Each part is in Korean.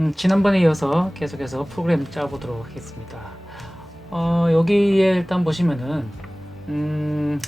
음, 지난번에 이어서 계속해서 프로그램 짜보도록 하겠습니다. 어, 여기에 일단 보시면은 음,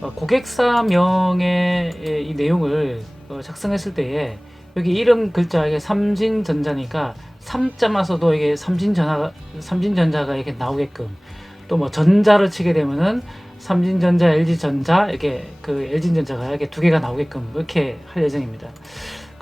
어, 고객사명의 이 내용을 어, 작성했을 때에 여기 이름 글자에 삼진전자니까 삼자마서도 이게 삼진전자 삼진전자가 이렇게 나오게끔 또 뭐 전자를 치게 되면은 삼진전자, LG전자 이렇게 그 LG전자가 이렇게 두 개가 나오게끔 이렇게 할 예정입니다.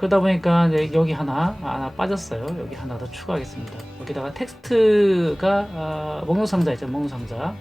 그러다 보니까 여기 하나 하나 빠졌어요. 여기 하나 더 추가하겠습니다. 여기다가 텍스트가 아, 목록 상자 있죠. 목록 상자.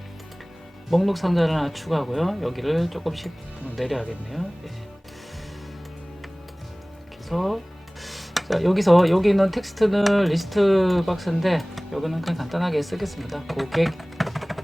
목록 상자를 하나 추가하고요. 여기를 조금씩 내려야겠네요. 네. 이렇게 해서 자, 여기서 여기 있는 텍스트는 리스트 박스인데 여기는 그냥 간단하게 쓰겠습니다. 고객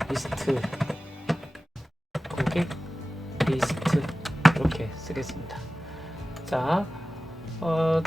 리스트 고객 리스트 이렇게 쓰겠습니다. 자, 어,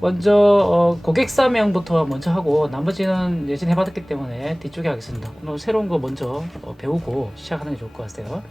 먼저 어, 고객사 명부터 먼저 하고 나머지는 예전에 해봤기 때문에 뒤쪽에 하겠습니다. 오늘 새로운 거 먼저 어, 배우고 시작하는 게 좋을 것 같아요.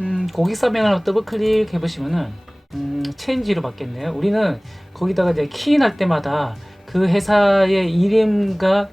음, 고객사 명을 더블 클릭해 보시면은 음, 체인지로 바뀌었네요. 우리는 거기다가 이제 키인할 때마다 그 회사의 이름과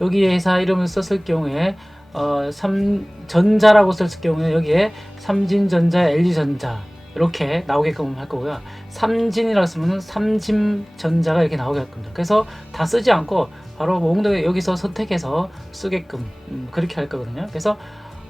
여기 회사 이름을 썼을 경우에 어, 삼, 전자라고 썼을 경우에 여기에 삼진전자, LG전자 이렇게 나오게끔 할 거고요. 삼진이라고 쓰면 삼진 전자가 이렇게 나오게 할. 그래서 다 쓰지 않고 바로 몽둥이 여기서 선택해서 쓰게끔 음, 그렇게 할 거거든요. 그래서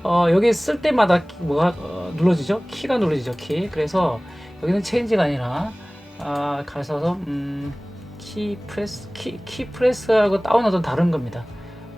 어, 여기 쓸 때마다 키- 뭐가 어, 눌러지죠? 키가 눌러지죠, 키. 그래서 여기는 체인지가 아니라 아, 가셔서 음, 키 프레스 키, 키 프레스하고 다운로드는 다른 겁니다.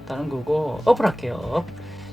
다른 거고 업을 할게요. 업.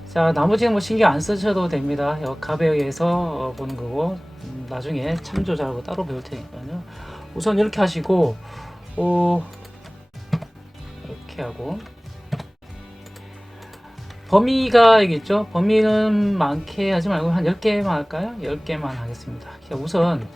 자 나머지는 뭐 신경 안 쓰셔도 됩니다. 여 가베어에서 어, 보는 거고 음, 나중에 참조자하고 따로 배울 테니까요. 우선 이렇게 하시고 어, 이렇게 하고 범위가 있겠죠. 범위는 많게 하지 말고 한 10개만 할까요? 10개만 하겠습니다. 자, 우선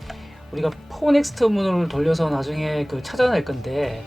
우리가 포넥스트 문을 돌려서 나중에 그 찾아낼 건데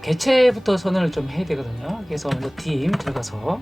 개체부터 선언을 좀 해야 되거든요. 그래서 먼저 팀 들어가서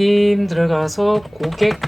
팀 들어가서 고객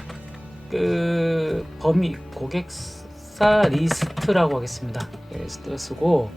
그 범위 고객사 리스트라고 하겠습니다. 리스트 쓰고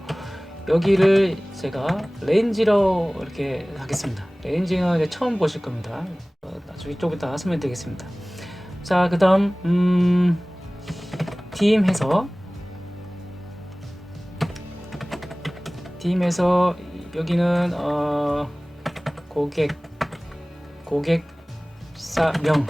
여기를 제가 레인지로 이렇게 하겠습니다. 레인지는 이제 처음 보실 겁니다. 어, 나중에 좀 이따 하면 되겠습니다. 자, 그 다음 음, 팀 해서 팀에서 여기는 어, 고객 고객 사명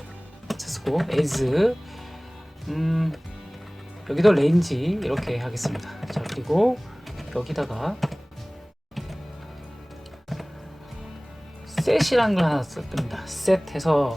쓰고 as 음, 여기도 레인지 이렇게 하겠습니다. 자 그리고 여기다가 셋이라는 걸 하나 쓸 겁니다. 셋해서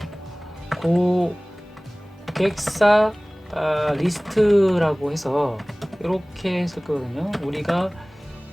고객사 아, 리스트라고 해서 이렇게 쓸 거거든요. 우리가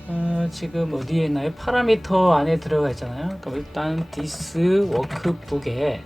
어, 지금 어디에 있나요? 파라미터 안에 들어가 있잖아요. 그럼 일단 this 워크북에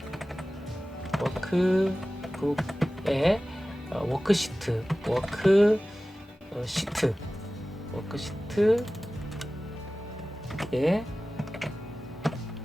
워크북에 어, 워크시트 워크 어, 시트 워크시트에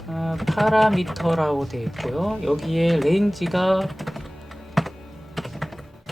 어, 파라미터라고 되어 있고요. 여기에 레인지가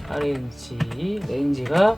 RNG 레인지가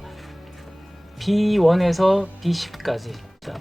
B1에서 B10까지 자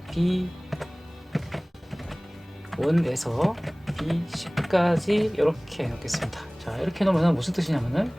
B1에서 B10까지 이렇게 놓겠습니다 자 이렇게 놓으면 무슨 뜻이냐면은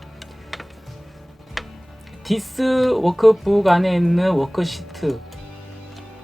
디스 워크북 안에 있는 워크시트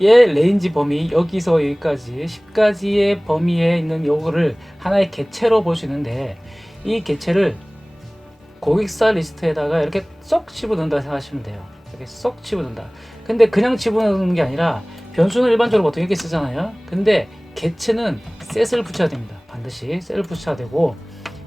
의 레인지 범위 여기서 여기까지 10가지의 범위에 있는 요거를 하나의 개체로 보시는데 이 개체를 고객사 리스트에다가 이렇게 쏙 집어넣는다 생각하시면 돼요. 이렇게 쏙 집어넣는다. 근데 그냥 집어넣는 게 아니라 변수는 일반적으로 보통 이렇게 쓰잖아요. 근데 개체는 셋을 붙여야 됩니다. 반드시 셋을 붙여야 되고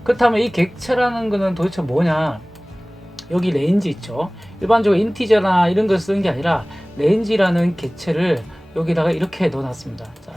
그렇다면 이 객체라는 거는 도대체 뭐냐? 여기 레인지 있죠. 일반적으로 인티저나 이런 걸 쓰는 게 아니라 레인지라는 개체를 여기다가 이렇게 넣어놨습니다. 자,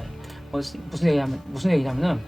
뭐, 무슨 얘기냐면 무슨 얘기냐면은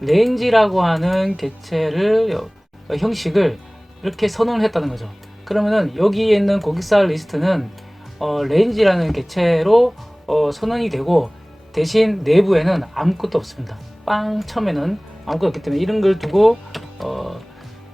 레인지라고 하는 여- 어, 형식을 이렇게 선언을 했다는 거죠. 그러면은 여기에 있는 고객사 리스트는 어, 레인지라는 개체로 어, 선언이 되고 대신 내부에는 아무것도 없습니다. 빵 처음에는 아무것도 없기 때문에 이런 걸 두고 어,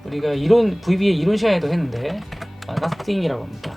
우리가 이론 VB의 이론 시간에도 했는데 어, nothing이라고 합니다.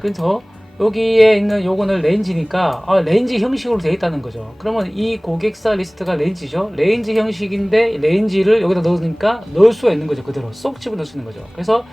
그래서 여기에 있는 요거는 레인지니까 아, 레인지 형식으로 되어 있다는 거죠. 그러면 이 고객사 리스트가 레인지죠. 레인지 형식인데 레인지를 여기다 넣으니까 넣을 수가 있는 거죠. 그대로 쏙 집어넣을 수 있는 거죠. 그래서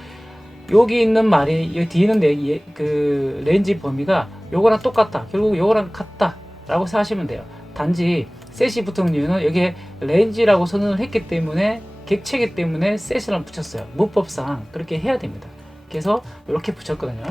여기 있는 말이 여기 뒤에 있는 내- 예- 그 레인지 범위가 요거랑 똑같다. 결국 요거랑 같다라고 생각하시면 돼요. 단지 셋이 붙은 이유는 여기에 레인지라고 선언을 했기 때문에 객체이기 때문에 셋이랑 붙였어요. 문법상 그렇게 해야 됩니다. 그래서 이렇게 붙였거든요.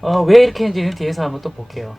어, 왜 이렇게 했는지는 뒤에서 한번 또 볼게요.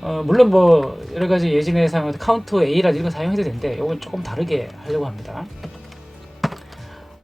어, 물론 뭐 여러 가지 예전에 사용한 카운트 A라든지 이런 거 사용해도 되는데 이건 조금 다르게 하려고 합니다.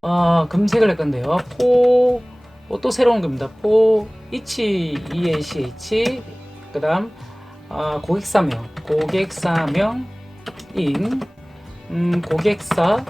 어, 검색을 할 건데요. 포, 어, 또 새로운 겁니다. 포, 이치, ENCH, 그 다음, 아, 고객사명, 고객사명, 인, 음, 고객사,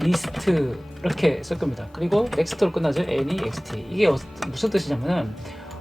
리스트, 이렇게 쓸 겁니다. 그리고 넥스트로 끝나죠. NEXT. 이게 어- 무슨 뜻이냐면은,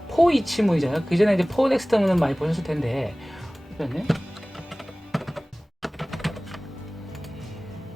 포 이치문이잖아요. 그 전에 이제 포 넥스트문은 많이 보셨을 텐데.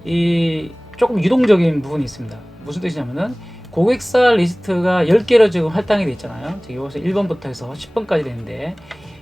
이 조금 유동적인 부분이 있습니다. 무슨 뜻이냐면은 고객사 리스트가 10개로 지금 할당이 돼 있잖아요. 여기서 1번부터 해서 10번까지 되는데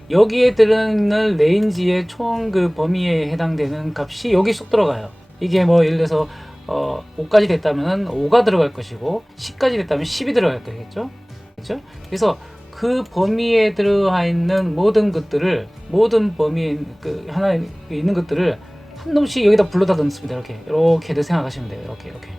여기에 들어있는 레인지의 총 그 범위에 해당되는 값이 여기 쏙 들어가요. 이게 뭐 예를 들어서 어 5까지 됐다면은 5가 들어갈 것이고 10까지 됐다면 10이 들어갈 거겠죠. 그렇죠? 그래서 그 범위에 들어가 있는 모든 것들을 모든 범위 그 하나 있는 것들을 한 놈씩 여기다 불러다 넣습니다. 이렇게 이렇게들 생각하시면 돼요. 이렇게 이렇게.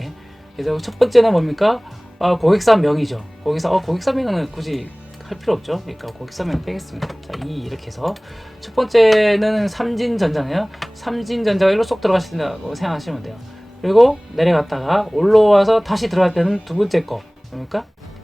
예. 그래서 첫 번째는 뭡니까? 아, 고객사 명이죠. 고객사 어 고객사 명은 굳이 할 필요 없죠. 그러니까 고객사 명 빼겠습니다. 자, 이 이렇게 해서 첫 번째는 삼진전자네요. 삼진전자가 일로 쏙 들어가신다고 생각하시면 돼요. 그리고 내려갔다가 올라와서 다시 들어갈 때는 두 번째 거?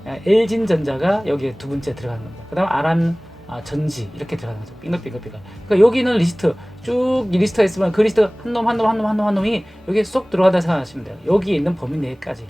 아, 엘진전자가 여기에 두 번째 들어가는 겁니다. 그 다음 아란 아, 전지 이렇게 들어가는 거죠. 빙글빙글빙글. 그러니까 여기는 리스트 쭉 이 리스트가 있으면 그 리스트 한 놈 한 놈 한 놈 한 놈 한 놈이 여기에 쏙 들어가다 생각하시면 돼요. 여기에 있는 범위 내까지.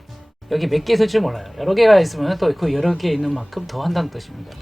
여기 몇 개 있을 줄 몰라요. 여러 개가 있으면 또 그 여러 개 있는 만큼 더 한다는 뜻입니다.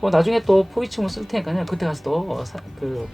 어, 나중에 또 포이치문 쓸 테니까요. 그때 가서 또 어,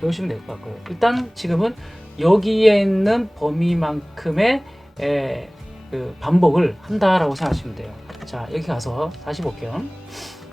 배우시면 될 것 같고요. 일단 지금은 여기에 있는 범위만큼의 에, 그 반복을 한다라고 생각하시면 돼요. 자 여기 가서 다시 볼게요.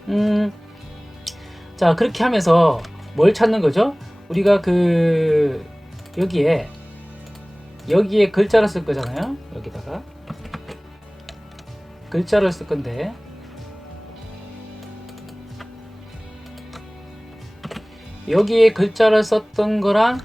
음, 자 그렇게 하면서 뭘 찾는 거죠? 우리가 그 여기에 여기에 글자를 쓸 거잖아요. 여기다가 글자를 쓸 건데 여기에 글자를 썼던 거랑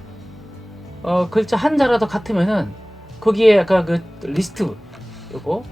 어, 글자 한자라도 같으면은 거기에 아까 그 리스트 요거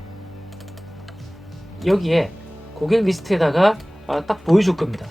여기에 고객 리스트에다가 아, 딱 보여줄 겁니다.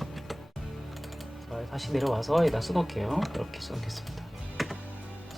자, 다시 내려와서 여기다 써놓을게요. 이렇게 써놓겠습니다.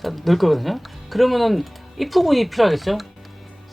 자, 넣을 거거든요. 그러면은 if 부분이 필요하겠죠?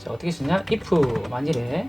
자, 어떻게 쓰냐? if 만일에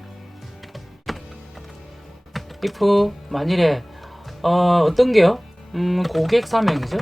if 만일에 어, 어떤 게요? 음, 고객 사명이죠.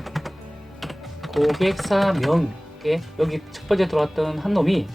고객 사명에 여기 첫 번째 들어왔던 한 놈이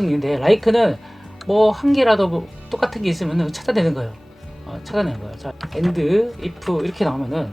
있는데 like는 뭐 한 개라도 뭐 똑같은 게 있으면 찾아내는 거예요. 어, 찾아내는 거예요. 자, and, if 이렇게 나오면은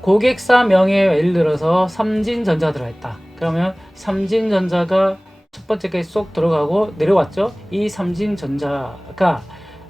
고객 사 명에 예를 들어서 삼진전자 들어있다. 그러면 삼진전자가 첫 번째까지 쏙 들어가고 내려왔죠. 이 삼진전자가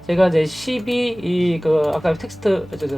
제가 이제 12이그 아까 텍스트 저, 저,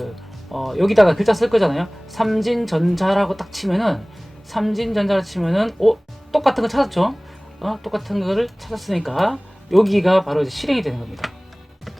어, 여기다가 글자 쓸 거잖아요. 삼진전자라고 딱 치면은 삼진전자를 치면은 오 똑같은 거 찾았죠. 어, 똑같은 거를 찾았으니까 여기가 바로 이제 실행이 되는 겁니다.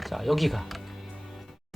자 여기가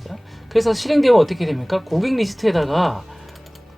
자, 그래서 실행되면 어떻게 됩니까? 고객 리스트에다가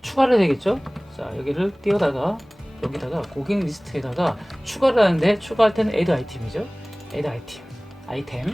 추가를 되겠죠. 자 여기를 띄워다가 여기다가 고객 리스트에다가 추가를 하는데 추가할 때는 add 아이템이죠. add 아이템 아이템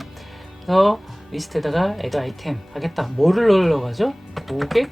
그래서 리스트에다가 add 아이템 하겠다. 뭐를 넣으려고 하죠? 고객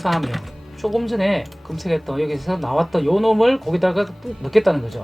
사명 조금 전에 검색했던 여기서 나왔던 요 놈을 거기다가 넣겠다는 거죠.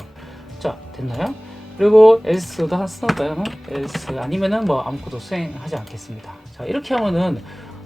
자 됐나요? 그리고 else도 하나 써볼까요? else 아니면은 뭐 아무것도 수행하지 않겠습니다. 자 이렇게 하면은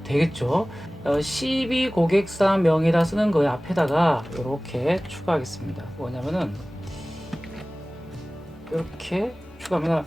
되겠죠. 어, 12 고객사 명에다 쓰는 거에 앞에다가 이렇게 추가하겠습니다. 뭐냐면은 이렇게 추가하면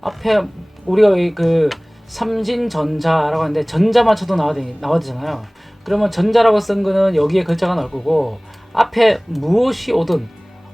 앞에 우리가 이그 삼진전자라고 하는데 전자만 쳐도 나와야, 되, 나와야 되잖아요. 그러면 전자라고 쓴 거는 여기에 글자가 나올 거고 앞에 무엇이 오든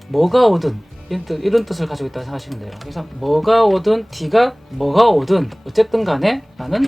뭐가 오든 이런, 뜻, 이런 뜻을 가지고 있다고 생각하시면 돼요. 그래서 뭐가 오든 D가 뭐가 오든 어쨌든 간에 나는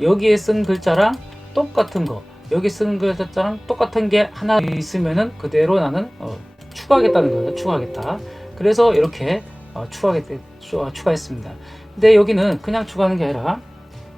여기에 쓴 글자랑 똑같은 거 여기 쓴 글자랑 똑같은 게 하나 있으면은 그대로 나는 어, 추가하겠다는 거예요. 추가하겠다. 그래서 이렇게 어, 추가하겠, 추, 어, 추가했습니다. 근데 여기는 그냥 추가하는 게 아니라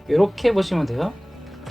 이렇게 보시면 돼요.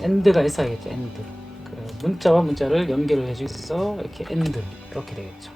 엔드가 있어야겠죠. 엔드. 그 문자와 문자를 연결을 해주기 위해서 이렇게 엔드 이렇게 되겠죠.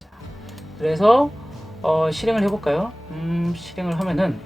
자, 그래서 어, 실행을 해볼까요? 음, 실행을 하면은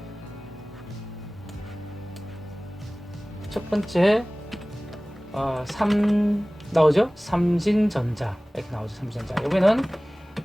첫 번째 어, 3 나오죠? 삼진전자 이렇게 나오죠. 삼진전자. 여기는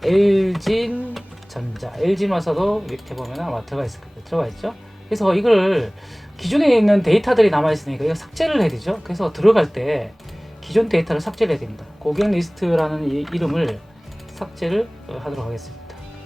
L진전자. LG마서도 이렇게 보면 아마 들어가 있을 거예요. 들어가 있죠? 그래서 이걸 기존에 있는 데이터들이 남아 있으니까 이거 삭제를 해야 되죠. 그래서 들어갈 때 기존 데이터를 삭제를 해야 됩니다. 고객 리스트라는 이 이름을 삭제를 어, 하도록 하겠습니다.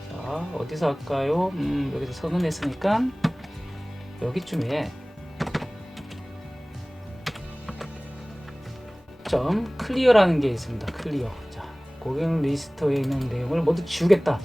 자, 어디서 할까요? 음, 여기서 선언했으니까 여기쯤에 점 클리어라는 게 있습니다. 클리어. 자, 고객 리스트에 있는 내용을 모두 지우겠다.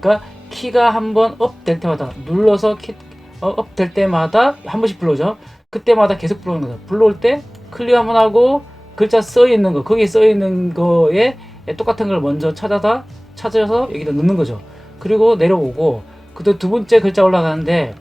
그러니까 키가 한번 업 될 때마다 눌러서 키, 어, 업될 때마다 한 번씩 불러오죠. 그때마다 계속 불러오는 거죠. 불러올 때 클리어 한번 하고 글자 써 있는 거, 거기에 써 있는 거에 똑같은 걸 먼저 찾아다 찾아서 여기다 넣는 거죠. 그리고 내려오고 그때 두 번째 글자 올라가는데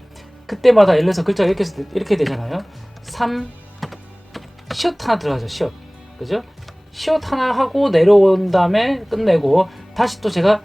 그때마다 들어서 글자가 이렇게 이렇게 되잖아요. 3 시옷 하나 들어가죠. 시옷. 그죠? 시옷 하나 하고 내려온 다음에 끝내고 다시 또 제가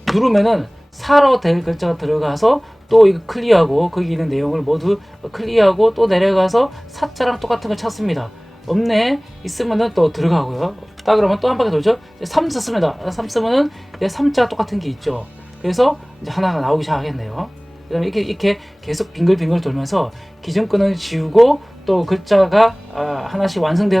누르면은 4로 될 글자가 들어가서 또 이거 클리어하고 거기 있는 내용을 모두 클리어하고 또 내려가서 4자랑 똑같은 걸 찾습니다. 없네 있으면은 또 들어가고요. 딱 그러면 또 한 바퀴 돌죠. 3 썼습니다. 3 쓰면은 3자 똑같은 게 있죠. 그래서 이제 하나가 나오기 시작하겠네요. 그다음에 이렇게 이렇게 계속 빙글빙글 돌면서 기존 거는 지우고 또 글자가 아, 하나씩 완성되어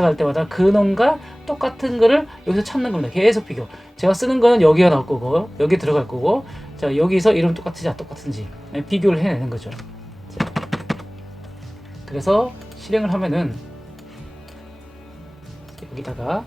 갈 때마다 근원과 똑같은 거를 여기서 찾는 겁니다. 계속 비교. 제가 쓰는 거는 여기가 나올 거고 여기 들어갈 거고 자 여기서 이름 똑같은지 안 똑같은지 비교를 해내는 거죠. 자, 그래서 실행을 하면은 여기다가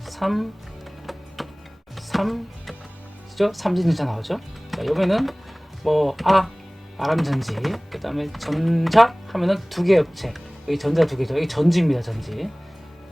3 3 그죠? 삼진전자 나오죠. 자, 여기는 뭐 아, 아람전지, 그 다음에 전자 하면은 두 개 업체. 여기 전자 두 개죠. 여기 전지입니다, 전지.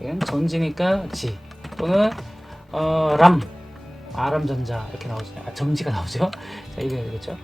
여기는 전지니까 지 또는 어, 람, 아람전자 이렇게 나오죠. 아, 점지가 나오죠. 자, 이게 되겠죠.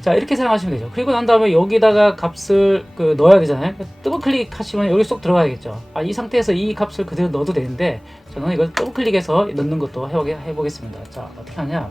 자, 이렇게 사용하시면 되죠. 그리고 난 다음에 여기다가 값을 그 넣어야 되잖아요. 더블 클릭하시면 여기 쏙 들어가야겠죠. 아, 이 상태에서 이 값을 그대로 넣어도 되는데 저는 이걸 더블 클릭해서 넣는 것도 해보겠습니다. 자, 어떻게 하냐.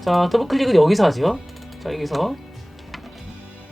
자, 더블 클릭은 여기서 하죠. 자, 여기서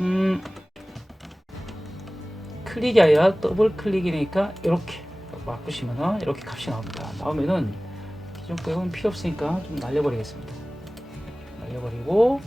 음, 클릭이 아니라 더블 클릭이니까 이렇게 바꾸시면은 이렇게 값이 나옵니다. 나오면은 기존 거는 필요 없으니까 좀 날려버리겠습니다. 날려버리고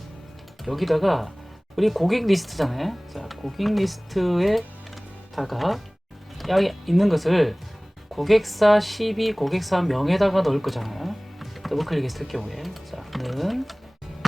여기다가 우리 고객 리스트잖아요. 자, 고객 리스트에다가 여기 있는 것을 고객사 12 고객사 명에다가 넣을 거잖아요. 더블 클릭했을 경우에 자 는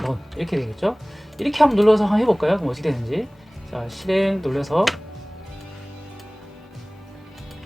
넌 이렇게 되겠죠? 이렇게 한번 눌러서 한번 해볼까요? 그럼 어떻게 되는지 자 실행 눌러서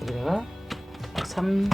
여기다가 3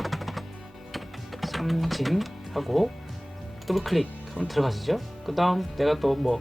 삼진 하고 더블 클릭 하면 들어가시죠? 그 다음 내가 또뭐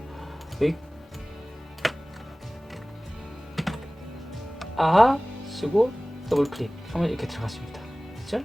아 쓰고 더블 클릭 하면 이렇게 들어갔습니다. 그죠?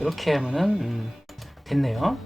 이렇게 하면은 음, 됐네요.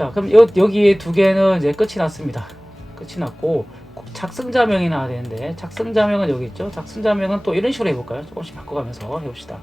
자, 그럼 여, 여기에 두 개는 이제 끝이 났습니다. 끝이 났고 작성자명이 나와야 되는데 작성자명은 여기 있죠. 작성자명은 또 이런 식으로 해볼까요? 조금씩 바꿔가면서 해봅시다.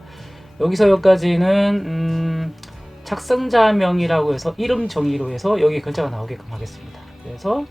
여기서 여기까지는 음, 작성자명이라고 해서 이름 정의로 해서 여기 글자가 나오게끔 하겠습니다. 그래서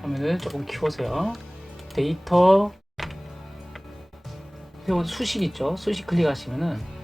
화면을 조금 키우세요. 데이터 수식 있죠. 수식 클릭하시면은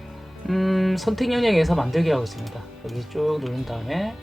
음, 선택 영역에서 만들기라고 있습니다. 여기 쭉 누른 다음에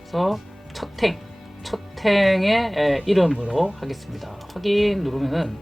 그래서 첫행 첫행의 에, 이름으로 하겠습니다. 확인 누르면은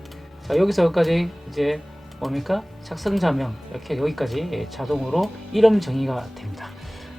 자 여기서 여기까지 이제 뭡니까 작성자명 이렇게 여기까지 예, 자동으로 이름 정의가 됩니다.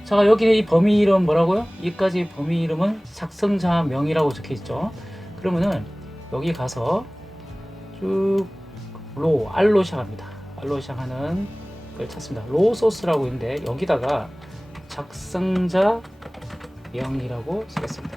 자 여기 이 범위 이름 뭐라고요? 여기까지 범위 이름은 작성자명이라고 적혀 있죠. 그러면은 여기 가서 쭉 로, 알로 시작합니다. 알로 시작하는 걸 찾습니다. 로 소스라고 있는데 여기다가 작성자 명이라고 쓰겠습니다.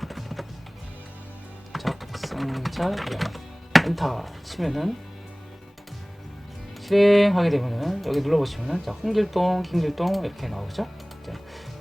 작성자 명 엔터 치면은 실행하게 되면은 여기 눌러보시면은 자 홍길동, 김길동 이렇게 나오죠. 자,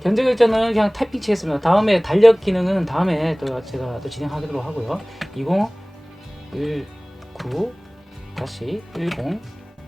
견제 글자는 그냥 타이핑 치겠습니다. 다음에 달력 기능은 다음에 또 제가 또 진행하도록 하고요. 2019 다시 10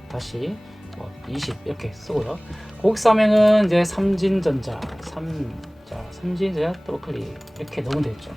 다시 뭐, 20 이렇게 쓰고요. 고객사명은 이제 삼진전자, 삼 자, 삼진전자 더블 클릭 이렇게 넣으면 되겠죠.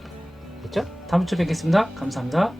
됐죠? 다음 주에 뵙겠습니다. 감사합니다.